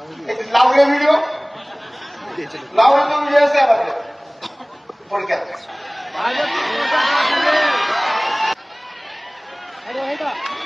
लावले व्हिडिओ लावले तो व्हिडिओ साहेबांचे थोडक्यात.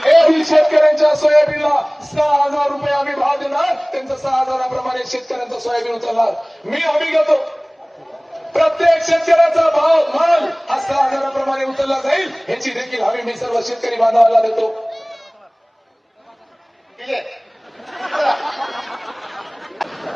एवढी शेतकऱ्यांच्या सोयाबीनला सहा हजार रुपये आम्ही भाव देणार. त्यांचा सहा हजाराप्रमाणे शेतकऱ्यांचा सोयाबीन उचलणार. मी हमी घेतो. प्रत्येक शेतकऱ्याचा भाव माल हा सहा हजाराप्रमाणे उचलला जाईल. याची देखील हमी मी सर्व शेतकरी बांधवाला देतो. ठीक आहे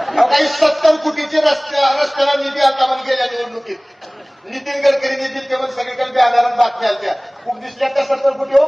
अहो, काही सत्तर कोटीचे रस्त्याला निधी आता पण गेल्या निवडणुकीत. नितीन गडकरी नितीन केवळ सगळीकडे बॅनरात बातम्या आल्या खूप दिसल्या त्या सत्तर कोटी हो.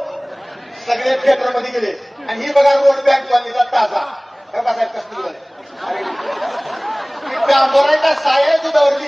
सगळे थिएटर गेले. आणि ही बघा रोड बँक कॉलनीचा ताजा. हे बघा साहेब कसं निघाले. डांबोर आहे का? साय दुधावरती.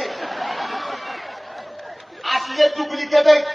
असले डुप्लिकेट आहेत.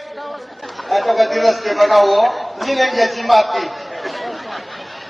आता कधी रस्ते बघा हो निलंग्याची माती.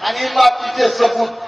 आणि मातीचे सपूत.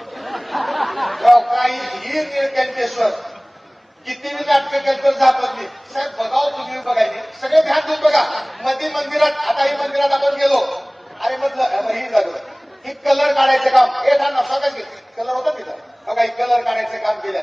राव, काही ही निळकंठेश्वर किती मी नाटकं केलं तर जातात नाही साहेब बघाव तुम्ही बघायचे. सगळे ध्यान देऊन बघा. मध्ये मंदिरात आता ही मंदिरात आपण गेलो. अरे म्हटलं अरे ही लागलं ही कलर काढायचं काम. हे ठाण ना स्वतःच घे कलर होता तिथं. बघा ही कलर काढायचं काम केलं.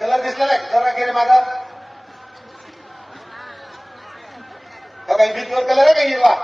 कलर दिसला नाही. जरा गेले माझा बघा ही भीतीवर कलर आहे का? हिरवा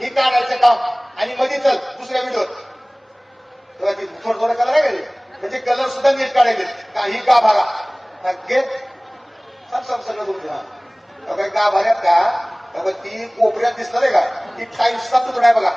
ही काढायचं काम. आणि मध्ये चल दुसऱ्या व्हिडिओ तेव्हा ती थोडं थोडं कलर आहे का ते? म्हणजे कलर सुद्धा नीट काढायचे काही का भागा? घे सब सब सगळं तुमचं काही का भऱ्यात का? बघा ती कोपऱ्यात दिसणार आहे का? ती टाईल्सचा तुकडा आहे बघा.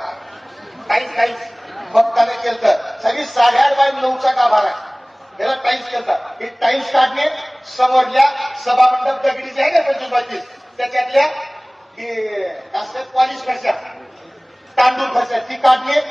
Tiles tiles. बघताना केलं तर सगळी साडेआठ बाय नऊचा का भाग आहे? त्याला टाईल्स केलता. हे टाईल्स काढणे समोरल्या सभामंडप दगडीचे आहे ना पंचवीस पंचवीस त्याच्यातल्या पॉलिश खर्चा तांदूळ खर्चा ती काढणे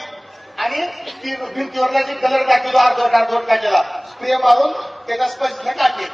आणि ती भिंतीवरला जे कलर टाकलेलो अर्धवट अर्धवट टाकलेला स्प्रे मारून त्याचा स्पर्श टाकले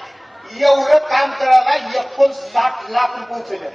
एवढं काम करायला एकोणसाठ लाख रुपये उचलले.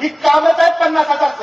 ही कामच आहेत पन्नास हजारच.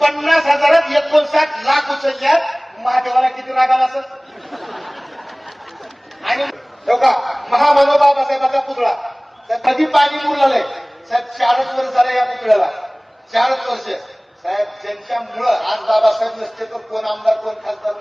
पन्नास हजारात एकोणसाठ लाख उचलल्यात महादेवाला किती राग आला असं आणि हो बघा महामानव बाबासाहेबाचा पुतळा. तर कधी पाणी मुरलेलं आहे? साहेब चारच वर्ष झालं या पुतळ्याला. चारच वर्ष. साहेब ज्यांच्यामुळं आज बाबासाहेब नसते तर कोण आमदार कोण खासदार?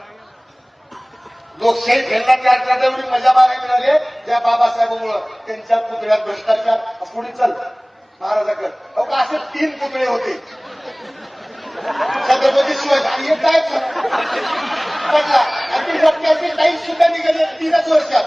लोकशाही खेळण्यात त्या एवढी मजा मारायला मिळाली त्या बाबासाहेबांमुळं. त्यांच्या पुतळ्यात भ्रष्टाचार. पुढे चल महाराजाकडे. अहो का असे तीन पुतळे होते? छत्रपती शिवाजी हे काय पडला. आणि ती काही सुद्धा निघाले तीनच वर्षात.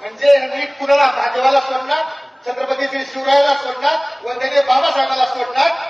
म्हणजे नीट कुणाला महादेवाला सोडणार? छत्रपती श्री शिवरायाला सोडणार? वंदने बाबासाहेबाला सोडणार?